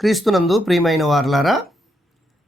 క్రీస్తునందు ప్రియమైన వారలారా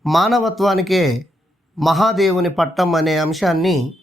మానవత్వానికే మహాదేవుని పట్టం అనే అంశాన్ని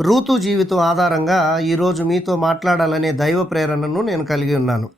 రూతు జీవితం ఆధారంగా ఈరోజు మీతో మాట్లాడాలనే దైవ ప్రేరణను నేను కలిగి ఉన్నాను.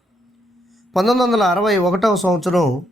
పంతొమ్మిది వందల అరవై ఒకటవ సంవత్సరం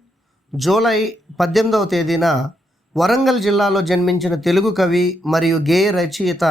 జూలై పద్దెనిమిదవ తేదీన వరంగల్ జిల్లాలో జన్మించిన తెలుగు కవి మరియు గేయ రచయిత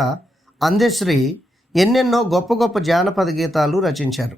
అందశ్రీ ఎన్నెన్నో గొప్ప గొప్ప జానపద గీతాలు రచించారు.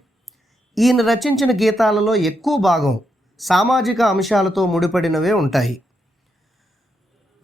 ఈయన రచించిన గీతాలలో ఎక్కువ భాగం సామాజిక అంశాలతో ముడిపడినవే ఉంటాయి.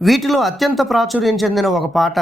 వీటిలో అత్యంత ప్రాచుర్యం చెందిన ఒక పాట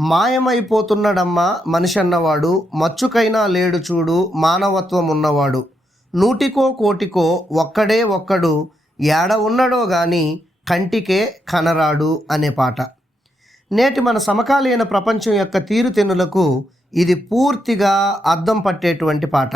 మాయమైపోతున్నాడమ్మా మనిషి అన్నవాడు మచ్చుకైనా లేడు చూడు మానవత్వం ఉన్నవాడు నూటికో కోటికో ఒక్కడే ఒక్కడు ఏడ ఉన్నడో గాని కంటికే కనరాడు అనే పాట. నేటి మన సమకాలీన ప్రపంచం యొక్క తీరుతెన్నులకు ఇది పూర్తిగా అద్దం పట్టేటువంటి పాట.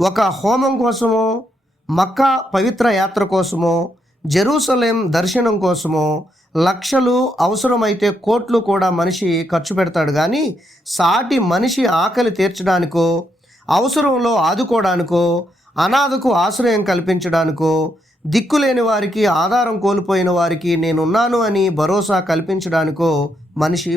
ఒక హోమం కోసమో మక్కా పవిత్ర యాత్ర కోసమో జెరూసలేం దర్శనం కోసమో లక్షలు అవసరమైతే కోట్లు కూడా మనిషి ఖర్చు పెడతాడు. కానీ సాటి మనిషి ఆకలి తీర్చడానికో అవసరంలో ఆదుకోవడానికో అనాథకు ఆశ్రయం కల్పించడానికో దిక్కులేని వారికి ఆధారం కోల్పోయిన వారికి నేనున్నాను అని భరోసా కల్పించడానికో మనిషి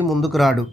ముందుకు రాడు.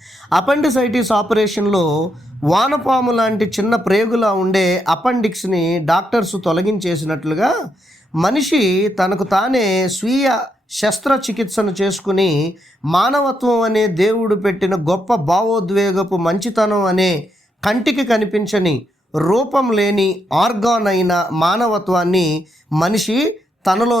అపెండిసైటిస్ ఆపరేషన్లో వానపాము లాంటి చిన్న ప్రేగులా ఉండే అపెండిక్స్ని డాక్టర్స్ తొలగించేసినట్లుగా మనిషి తనకు తానే స్వీయ శస్త్రచికిత్సను చేసుకుని మానవత్వం అనే దేవుడు పెట్టిన గొప్ప భావోద్వేగపు మంచితనం అనే కంటికి కనిపించని రూపం లేని ఆర్గాన్ అయిన మానవత్వాన్ని మనిషి తనలో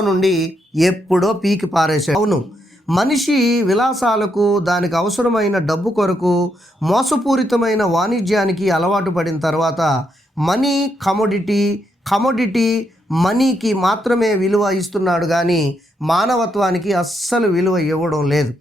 నుండి ఎప్పుడో పీకి పారేశాడు. అవును మనిషి విలాసాలకు దానికి అవసరమైన డబ్బు కొరకు మోసపూరితమైన వాణిజ్యానికి అలవాటు పడిన తర్వాత మనీ కమోడిటీ కమోడిటీ మనీకి మాత్రమే విలువ ఇస్తున్నాడు కానీ మానవత్వానికి అస్సలు విలువ ఇవ్వడం లేదు.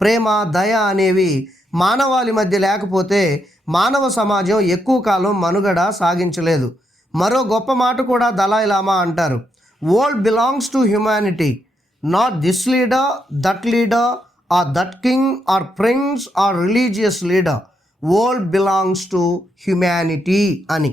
ప్రేమ దయ అనేవి మానవాళి మధ్య లేకపోతే మానవ సమాజం ఎక్కువ కాలం మనుగడ సాగించలేదు. మరో గొప్ప మాట కూడా దలాయి లామా అంటారు. World belongs to humanity. Not this leader that leader or that king or prince or religious leader world belongs to humanity అని.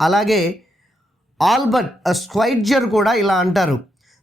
అలాగే ఆల్బర్ట్ స్క్వైజర్ కూడా ఇలా అంటారు.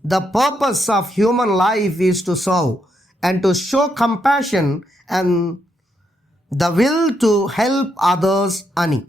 The purpose of human life is to serve and to show compassion and the will to help others అని.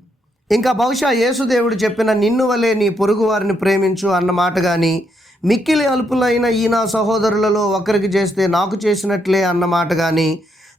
ఇంకా బహుశా యేసుదేవుడు చెప్పిన నిన్ను వలే నీ పొరుగు వారిని ప్రేమించు అన్న మాట కానీ మిక్కిలి అల్పులైన ఈ నా సహోదరులలో ఒకరికి చేస్తే నాకు చేసినట్లే అన్న మాట కానీ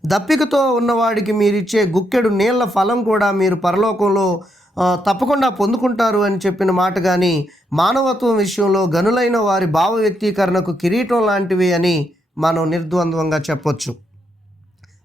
దప్పికతో ఉన్నవాడికి మీరిచ్చే గుక్కెడు నీళ్ళ ఫలం కూడా మీరు పరలోకంలో తప్పకుండా పొందుకుంటారు అని చెప్పిన మాట కానీ మానవత్వం విషయంలో గనులైన వారి భావ వ్యక్తీకరణకు కిరీటం లాంటివి అని మనం నిర్ద్వంద్వంగా చెప్పొచ్చు.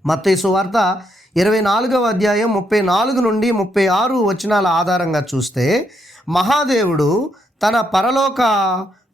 మత్తయి వార్త ఇరవై నాలుగవ అధ్యాయం ముప్పై నాలుగు నుండి ముప్పై ఆరు వచనాల ఆధారంగా చూస్తే మహాదేవుడు తన పరలోక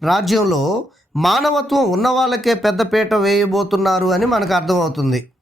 రాజ్యంలో మానవత్వం ఉన్న వాళ్ళకే పెద్దపీట వేయబోతున్నారు అని మనకు అర్థమవుతుంది.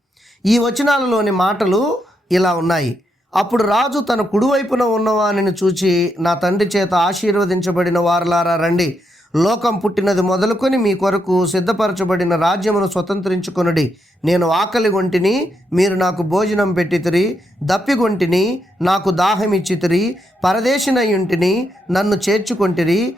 ఈ వచనాలలోని మాటలు ఇలా ఉన్నాయి. అప్పుడు రాజు తన కుడివైపున ఉన్నవానిని చూచి నా తండ్రి చేత ఆశీర్వదించబడిన వారలారా రండి. లోకం పుట్టినది మొదలుకొని మీ కొరకు సిద్ధపరచబడిన రాజ్యమును స్వతంత్రించుకొనుడి. నేను ఆకలి గొంటిని మీరు నాకు భోజనం పెట్టితిరి. దప్పిగొంటిని నాకు దాహమిచ్చితిరి. పరదేశినయుంటిని నన్ను చేర్చుకొంటిరి.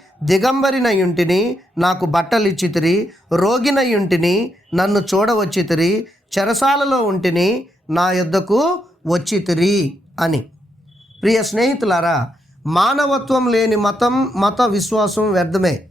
దిగంబరినయుంటిని నాకు బట్టలిచ్చితిరి. రోగినయుంటిని నన్ను చూడవచ్చితిరి. చెరసాలలో ఉంటిని నా యొద్దకు వచ్చితిరి అని. ప్రియ స్నేహితులారా మానవత్వం లేని మతం మత విశ్వాసం వ్యర్థమే.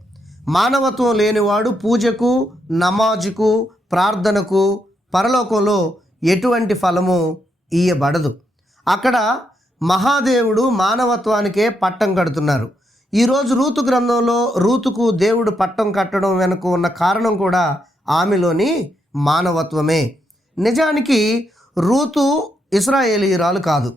మానవత్వం లేనివాడు పూజకు నమాజుకు ప్రార్థనకు పరలోకంలో ఎటువంటి ఫలము ఇయ్యబడదు. అక్కడ మహాదేవుడు మానవత్వానికే పట్టం కడుతున్నారు. ఈరోజు రూతు గ్రంథంలో రూతుకు దేవుడు పట్టం కట్టడం వెనుక ఉన్న కారణం కూడా ఆమెలోని మానవత్వమే. నిజానికి రూతు ఇస్రాయేలీయురాలు కాదు.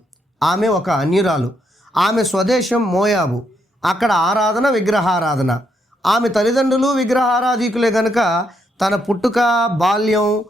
ఆమె ఒక అన్యురాలు. ఆమె స్వదేశం మోయాబు. అక్కడ ఆరాధన విగ్రహారాధన. ఆమె తల్లిదండ్రులు విగ్రహారాధికులే కనుక తన పుట్టుక బాల్యం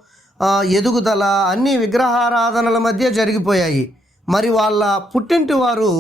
ఎదుగుదల అన్నీ విగ్రహారాధనల మధ్య జరిగిపోయాయి. మరి వాళ్ళ పుట్టింటి వారు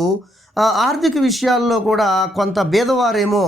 ఆర్థిక విషయాల్లో కూడా కొంత భేదవారేమో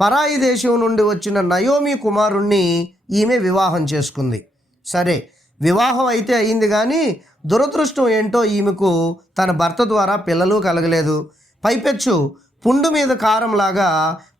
పరాయి దేశం నుండి వచ్చిన నయోమి కుమారుణ్ణి ఈమె వివాహం చేసుకుంది. సరే వివాహం అయితే అయింది కానీ దురదృష్టం ఏంటో ఈమెకు తన భర్త ద్వారా పిల్లలు కలగలేదు. పైపెచ్చు పుండు మీద కారంలాగా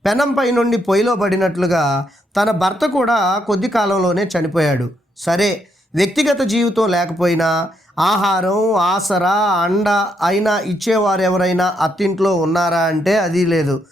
పెనంపై నుండి పొయ్యిలో పడినట్లుగా తన భర్త కూడా కొద్ది కాలంలోనే చనిపోయాడు. సరే వ్యక్తిగత జీవితం లేకపోయినా ఆహారం ఆసరా అండ అయినా ఇచ్చేవారు ఎవరైనా అత్తింట్లో ఉన్నారా అంటే అది లేదు.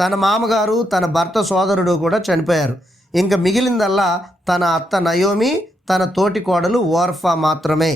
తన మామగారు తన భర్త సోదరుడు కూడా చనిపోయారు. ఇంకా మిగిలిందల్లా తన అత్త నయోమి తన తోటి కోడలు ఓర్ఫా మాత్రమే.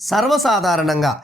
సర్వసాధారణంగా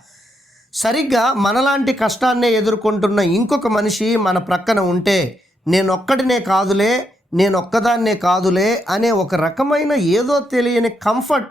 సరిగ్గా మనలాంటి కష్టాన్నే ఎదుర్కొంటున్న ఇంకొక మనిషి మన ప్రక్కన ఉంటే నేనొక్కడినే కాదులే నేనొక్కదాన్నే కాదులే అనే ఒక రకమైన ఏదో తెలియని కంఫర్ట్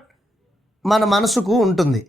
మన మనసుకు ఉంటుంది.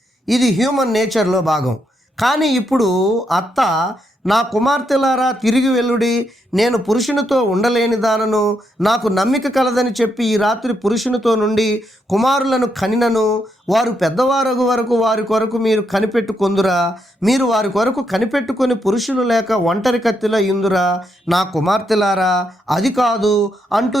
ఇది హ్యూమన్ నేచర్లో భాగం. కానీ ఇప్పుడు అత్త నా కుమార్తెలారా తిరిగి వెళ్ళుడి. నేను పురుషునితో ఉండలేని దానను నాకు నమ్మిక కలదని చెప్పి ఈ రాత్రి పురుషునితో నుండి కుమారులను కనినను. వారు పెద్దవారగు వరకు వారి కొరకు మీరు కనిపెట్టుకొందురా. మీరు వారి కొరకు కనిపెట్టుకొని పురుషులు లేక ఒంటరి కత్తిలో ఇందురా. నా కుమార్తెలారా అది కాదు. అంటూ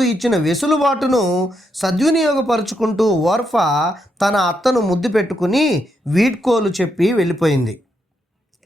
ఇచ్చిన వెసులుబాటును సద్వినియోగపరుచుకుంటూ ఓర్ఫా తన అత్తను ముద్దు పెట్టుకుని వీడ్కోలు చెప్పి వెళ్ళిపోయింది.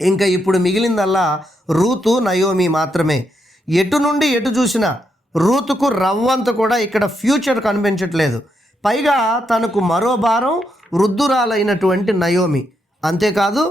ఇంకా ఇప్పుడు మిగిలిందల్లా రూతు నయోమి మాత్రమే. ఎటు నుండి ఎటు చూసినా రూతుకు రవ్వంత కూడా ఇక్కడ ఫ్యూచర్ కనిపించట్లేదు. పైగా తనకు మరో భారం వృద్ధురాలైనటువంటి నయోమి. అంతేకాదు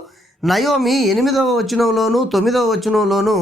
నయోమి ఎనిమిదవ వచనంలోను తొమ్మిదవ వచనంలోను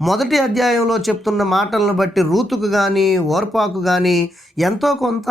మొదటి అధ్యాయంలో చెప్తున్న మాటలను బట్టి రూతుకు కానీ ఓర్పాకు కానీ ఎంతో కొంత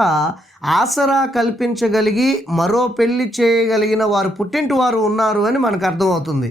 ఆసరా కల్పించగలిగి మరో పెళ్ళి చేయగలిగిన వారు పుట్టింటి వారు ఉన్నారు అని మనకు అర్థమవుతుంది.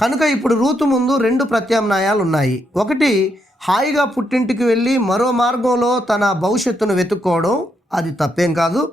కనుక ఇప్పుడు రూతు ముందు రెండు ప్రత్యామ్నాయాలు ఉన్నాయి. ఒకటి హాయిగా పుట్టింటికి వెళ్ళి మరో మార్గంలో తన భవిష్యత్తును వెతుక్కోవడం అది తప్పేం కాదు.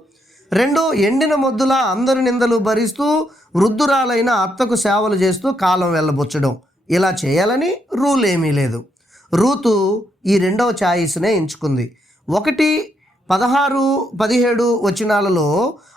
రెండు ఎండిన మొద్దులా అందరి నిందలు భరిస్తూ వృద్ధురాలైన అత్తకు సేవలు చేస్తూ కాలం వెళ్ళబుచ్చడం. ఇలా చేయాలని రూల్ ఏమీ లేదు. రూతు ఈ రెండవ ఛాయిస్నే ఎంచుకుంది. ఒకటి పదహారు పదిహేడు వచనాలలో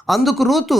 అందుకు రూతు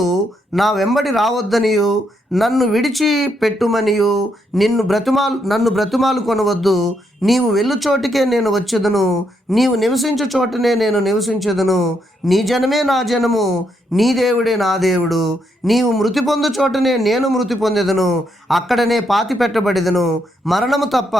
నా వెంబడి రావద్దనియు నన్ను విడిచి పెట్టుమనియు నిన్ను బ్రతుమాలు నన్ను బ్రతుమాలు కొనవద్దు నీవు వెళ్ళు చోటికే నేను వచ్చేదను. నీవు నివసించు చోటనే నేను నివసించదును. నీ జనమే నా జనము నీ దేవుడే నా దేవుడు. నీవు మృతి పొందు చోటనే నేను మృతి పొందేదను. అక్కడనే పాతి పెట్టబడిదను. మరణము తప్ప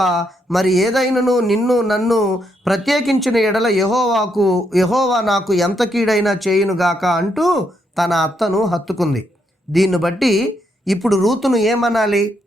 మరి ఏదైనను నిన్ను నన్ను ప్రత్యేకించిన ఎడల యహోవాకు యహోవా నాకు ఎంత కీడైనా చేయునుగాక అంటూ తన అత్తను హత్తుకుంది. దీన్ని బట్టి ఇప్పుడు రూతును ఏమనాలి?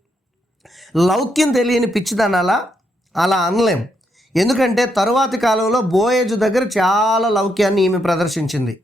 లౌక్యం తెలియని పిచ్చిదనాలా? అలా అనలేం. ఎందుకంటే తరువాతి కాలంలో బోయేజు దగ్గర చాలా లౌక్యాన్ని ఈమె ప్రదర్శించింది.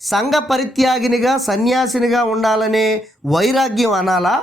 సంఘ పరిత్యాగినిగా సన్యాసినిగా ఉండాలనే వైరాగ్యం అనాలా?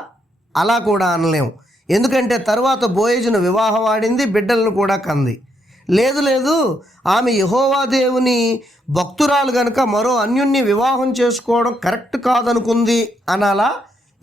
అలా కూడా అనలేం. ఎందుకంటే తరువాత బోయేజును వివాహం ఆడింది బిడ్డలను కూడా కంది. లేదు లేదు ఆమె యహోవా దేవుని భక్తురాలు గనుక మరో అన్యుణ్ణి వివాహం చేసుకోవడం కరెక్ట్ కాదనుకుంది అనాలా?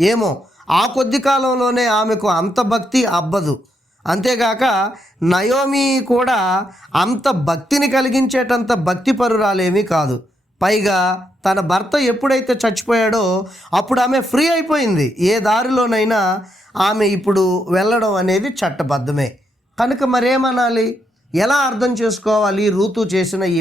ఏమో ఆ కొద్ది కాలంలోనే ఆమెకు అంత భక్తి అబ్బదు. అంతేగాక నయోమి కూడా అంత భక్తిని కలిగించేటంత భక్తి పరురాలేమీ కాదు. పైగా తన భర్త ఎప్పుడైతే చచ్చిపోయాడో అప్పుడు ఆమె ఫ్రీ అయిపోయింది. ఏ దారిలోనైనా ఆమె ఇప్పుడు వెళ్ళడం అనేది చట్టబద్ధమే. కనుక మరేమనాలి? ఎలా అర్థం చేసుకోవాలి రూతు చేసిన ఈ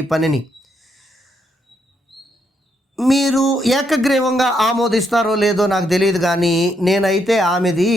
పనిని? మీరు ఏకగ్రీవంగా ఆమోదిస్తారో లేదో నాకు తెలియదు కానీ నేనైతే ఆమెది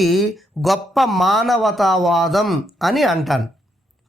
గొప్ప మానవతావాదం అని అంటాను.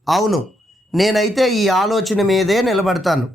అవును నేనైతే ఈ ఆలోచన మీదే నిలబడతాను.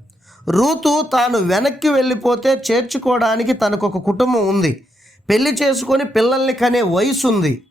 రూతు తాను వెనక్కి వెళ్ళిపోతే చేర్చుకోవడానికి తనకు ఒక కుటుంబం ఉంది. పెళ్ళి చేసుకొని పిల్లల్ని కనే వయసు ఉంది.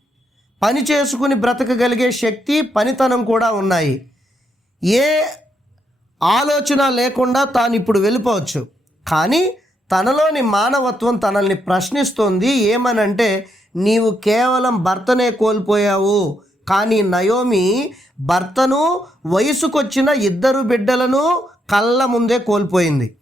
పని చేసుకుని బ్రతకగలిగే శక్తి పనితనం కూడా ఉన్నాయి. ఏ ఆలోచన లేకుండా తాను ఇప్పుడు వెళ్ళిపోవచ్చు. కానీ తనలోని మానవత్వం తనల్ని ప్రశ్నిస్తోంది ఏమనంటే నీవు కేవలం భర్తనే కోల్పోయావు. కానీ నయోమి భర్తను వయసుకొచ్చిన ఇద్దరు బిడ్డలను కళ్ళ ముందే కోల్పోయింది.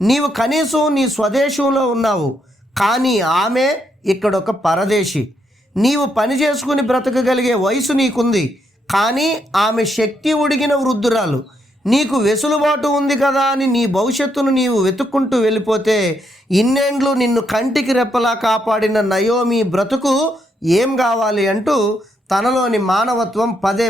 నీవు కనీసం నీ స్వదేశంలో ఉన్నావు. కానీ ఆమె ఇక్కడ ఒక పరదేశి. నీవు పని చేసుకుని బ్రతకగలిగే వయసు నీకుంది. కానీ ఆమె శక్తి ఉడిగిన వృద్ధురాలు. నీకు వెసులుబాటు ఉంది కదా అని నీ భవిష్యత్తును నీవు వెతుక్కుంటూ వెళ్ళిపోతే ఇన్నేండ్లు నిన్ను కంటికి రెప్పలా కాపాడిన నయోమి బ్రతుకు ఏం కావాలి అంటూ తనలోని మానవత్వం పదే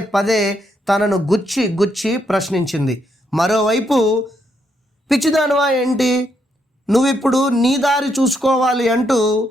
పదే తనను గుచ్చి గుచ్చి ప్రశ్నించింది. మరోవైపు పిచ్చిదానవా ఏంటి? నువ్విప్పుడు నీ దారి చూసుకోవాలి అంటూ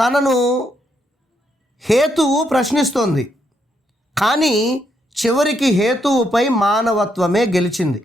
తనను హేతువు ప్రశ్నిస్తోంది. కానీ చివరికి హేతువుపై మానవత్వమే గెలిచింది.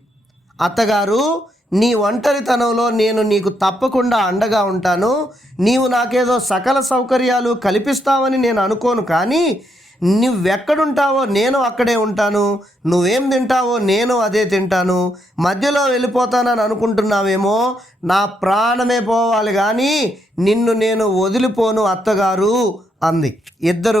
అత్తగారు నీ ఒంటరితనంలో నేను నీకు తప్పకుండా అండగా ఉంటాను. నీవు నాకేదో సకల సౌకర్యాలు కల్పిస్తావని నేను అనుకోను కానీ నువ్వెక్కడుంటావో నేను అక్కడే ఉంటాను. నువ్వేం తింటావో నేను అదే తింటాను. మధ్యలో వెళ్ళిపోతానని అనుకుంటున్నావేమో నా ప్రాణమే పోవాలి కానీ నిన్ను నేను వదిలిపోను అత్తగారు అంది. ఇద్దరు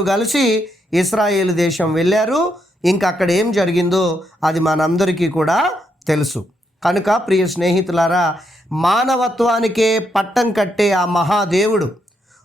కలిసి ఇస్రాయేల్ దేశం వెళ్ళారు. ఇంకా అక్కడ ఏం జరిగిందో అది మనందరికీ కూడా తెలుసు. కనుక ప్రియ స్నేహితులారా మానవత్వానికే పట్టం కట్టే ఆ మహాదేవుడు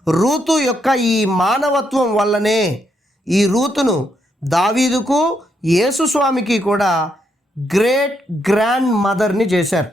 రూతు యొక్క ఈ మానవత్వం వల్లనే ఈ రూతును దావీదుకు యేసుస్వామికి కూడా గ్రేట్ గ్రాండ్ మదర్ని చేశారు.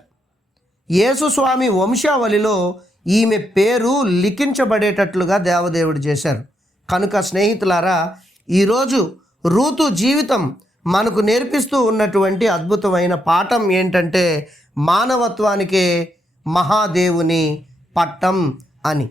యేసుస్వామి వంశావళిలో ఈమె పేరు లిఖించబడేటట్లుగా దేవదేవుడు చేశారు. కనుక స్నేహితులారా ఈరోజు రూతు జీవితం మనకు నేర్పిస్తూ ఉన్నటువంటి అద్భుతమైన పాఠం ఏంటంటే మానవత్వానికే మహాదేవుని పట్టం అని.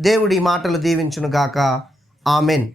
దేవుడి మాటలు దీవించును గాక. ఆమెన్.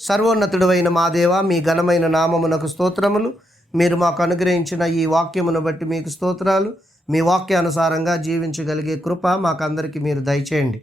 సర్వోన్నతుడైన మా దేవ మీ ఘనమైన నామమునకు స్తోత్రములు. మీరు మాకు అనుగ్రహించిన ఈ వాక్యమును బట్టి మీకు స్తోత్రాలు. మీ వాక్యానుసారంగా జీవించగలిగే కృప మాకందరికీ మీరు దయచేయండి.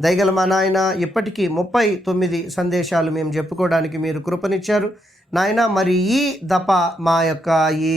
దయగల మా నాయన ఇప్పటికీ ముప్పై తొమ్మిది సందేశాలు మేము చెప్పుకోవడానికి మీరు కృపనిచ్చారు. నాయన మరి ఈ దప మా యొక్క ఈ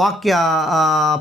వాక్య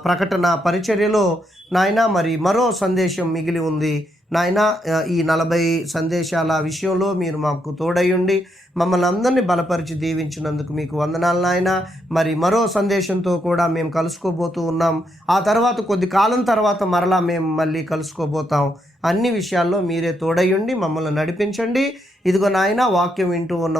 ప్రకటన పరిచర్యలో నాయన మరి మరో సందేశం మిగిలి ఉంది. నాయన ఈ నలభై సందేశాల విషయంలో మీరు మాకు తోడయ్యుండి మమ్మల్ని అందరినీ బలపరిచి దీవించినందుకు మీకు వందనాలు నాయన. మరి మరో సందేశంతో కూడా మేము కలుసుకోబోతూ ఉన్నాం. ఆ తర్వాత కొద్ది కాలం తర్వాత మరలా మేము మళ్ళీ కలుసుకోబోతాం. అన్ని విషయాల్లో మీరే తోడయ్యుండి మమ్మల్ని నడిపించండి. ఇదిగో నాయన వాక్యం వింటూ ఉన్న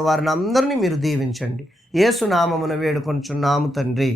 వారిని అందరినీ మీరు దీవించండి. ఏసునామమున వేడుకొంచున్నాము తండ్రి.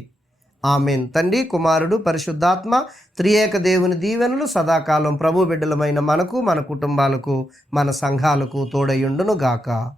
ఆమెన్. తండ్రి కుమారుడు పరిశుద్ధాత్మ త్రియేక దేవుని దీవెనలు సదాకాలం ప్రభు బిడ్డలమైన మనకు మన కుటుంబాలకు మన సంఘాలకు తోడయుండును గాక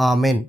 ఆమెన్.